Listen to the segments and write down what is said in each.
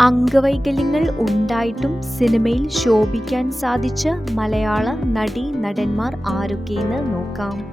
അംഗവൈകല്യങ്ങൾ ഉണ്ടായിട്ടും സിനിമയിൽ ശോഭിക്കാൻ സാധിച്ച മലയാള നടി നടന്മാർ ആരൊക്കെയെന്ന് നോക്കാം.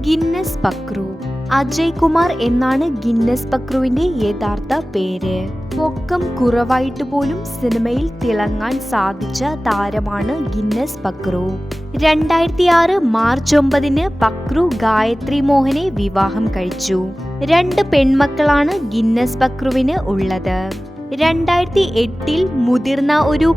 ഗിന്നസ് പക്രു. അജയ് കുമാർ എന്നാണ് ഗിന്നസ് പക്രുവിന്റെ യഥാർത്ഥ പേര്. പൊക്കം കുറവായിട്ട് പോലും സിനിമയിൽ തിളങ്ങാൻ സാധിച്ച താരമാണ് ഗിന്നസ് പക്രു. രണ്ടായിരത്തി ആറ് മാർച്ച് ഒമ്പതിന് പക്രു ഗായത്രി മോഹനെ വിവാഹം കഴിച്ചു. രണ്ട് പെൺമക്കളാണ് ഗിന്നസ് പക്രുവിന് ഉള്ളത്. രണ്ടായിരത്തി എട്ടിൽ മുതിർന്ന ഒരു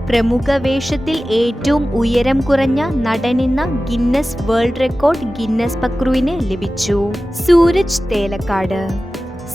പ്രമുഖ വേഷത്തിൽ ഏറ്റവും ഉയരം കുറഞ്ഞ നടനെന്ന ഗിന്നസ് വേൾഡ് റെക്കോർഡ് ഗിന്നസ് പക്രുവിന് ലഭിച്ചു. സൂരജ് തേലക്കാട്.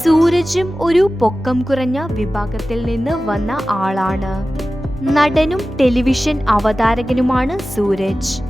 സൂരജും ഒരു പൊക്കം കുറഞ്ഞ വിഭാഗത്തിൽ നിന്ന് വന്ന ആളാണ്. നടനും ടെലിവിഷൻ അവതാരകനുമാണ് സൂരജ്.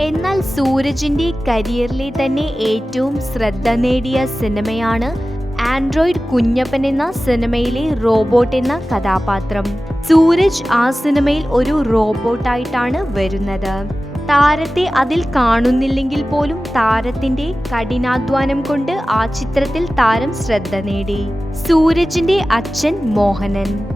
എന്നാൽ സൂരജിന്റെ കരിയറിലെ തന്നെ ഏറ്റവും ശ്രദ്ധ നേടിയ സിനിമയാണ് ആൻഡ്രോയിഡ് കുഞ്ഞപ്പൻ എന്ന സിനിമയിലെ റോബോട്ട് എന്ന കഥാപാത്രം. സൂരജ് ആ സിനിമയിൽ ഒരു റോബോട്ടായിട്ടാണ് വരുന്നത്. താരത്തെ അതിൽ കാണുന്നില്ലെങ്കിൽ പോലും താരത്തിന്റെ കഠിനാധ്വാനം കൊണ്ട് ആ ചിത്രത്തിൽ താരം ശ്രദ്ധ നേടി. സൂരജിന്റെ അച്ഛൻ മോഹനൻ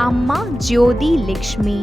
അമ്മ ജ്യോതി ലക്ഷ്മി.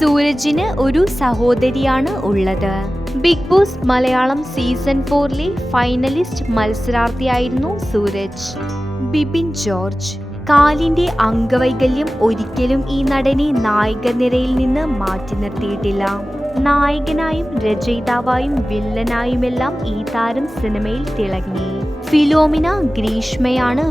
സൂരജിന് ഒരു സഹോദരിയാണ് ഉള്ളത്. ബിഗ് ബോസ് മലയാളം സീസൺ ഫോറിലെ ഫൈനലിസ്റ്റ് മത്സരാർത്ഥിയായിരുന്നു സൂരജ്. ബിബിൻ ജോർജ് കാലിന്റെ അംഗവൈകല്യം ഒരിക്കലും ഈ നടനെ നായകനിരയിൽ നിന്ന് മാറ്റി നിർത്തിയിട്ടില്ല. നായകനായും രചയിതാവായും വില്ലനായുമെല്ലാം ഈ താരം സിനിമയിൽ തിളങ്ങി. ഫിലോമിന ഗ്രീഷ്മയാണ്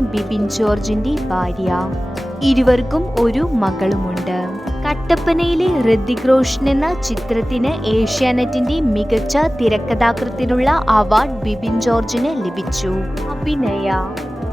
ബിബിൻ ജോർജിന്റെ ഭാര്യ. ഇരുവർക്കും ഒരു മകളുമുണ്ട്. കട്ടപ്പനയിലെ ഋതിക് റോഷൻ എന്ന ചിത്രത്തിന് ഏഷ്യാനെറ്റിന്റെ മികച്ച തിരക്കഥാകൃത്തിനുള്ള അവാർഡ് ബിബിൻ ജോർജിന് ലഭിച്ചു. അഭിനയ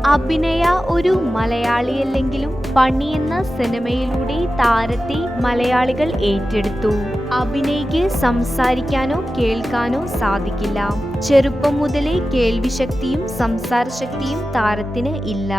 അഭിനയ ഒരു മലയാളിയല്ലെങ്കിലും പണി എന്ന സിനിമയിലൂടെ താരത്തെ മലയാളികൾ ഏറ്റെടുത്തു. അഭിനയ്ക്ക് സംസാരിക്കാനോ കേൾക്കാനോ സാധിക്കില്ല. ചെറുപ്പം മുതലേ കേൾവിശക്തിയും സംസാരശക്തിയും താരത്തിന് ഇല്ല.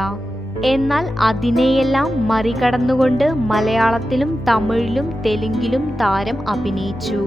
എന്നാൽ അതിനെയെല്ലാം മറികടന്നുകൊണ്ട് മലയാളത്തിലും തമിഴിലും തെലുങ്കിലും താരം അഭിനയിച്ചു.